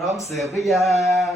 ร้อมเสิร์ฟหรือยัง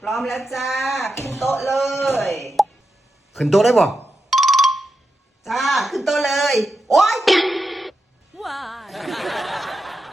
พร้อมแล้วจ้า ขึ้นโต๊ะเลย ขึ้นโต๊ะได้บ่จ้า ขึ้นโต๊ะเลย โอ๊ย Why?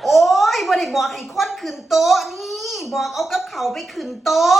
โอ๊ยบ่ได้บอกให้คนขึ้นโต๊ะนี่ บอกเอากับเขาวไปขึ้นโต๊ะ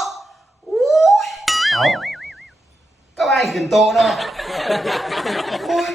อู้ยเอาก็ไม่ให้ขึ้นโต๊ะเนาะโอ้ย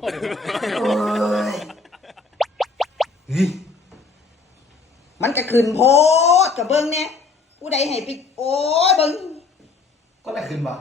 โอ้ยเฮ้ย มันก็ขึ้นโพดกับเบิ้งเนี่ยผู้ใดให้ไปโอ้ยเบิ้งก็ได้ขึ้นบ่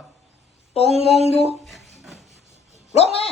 ตรงมงอยู่ลงมา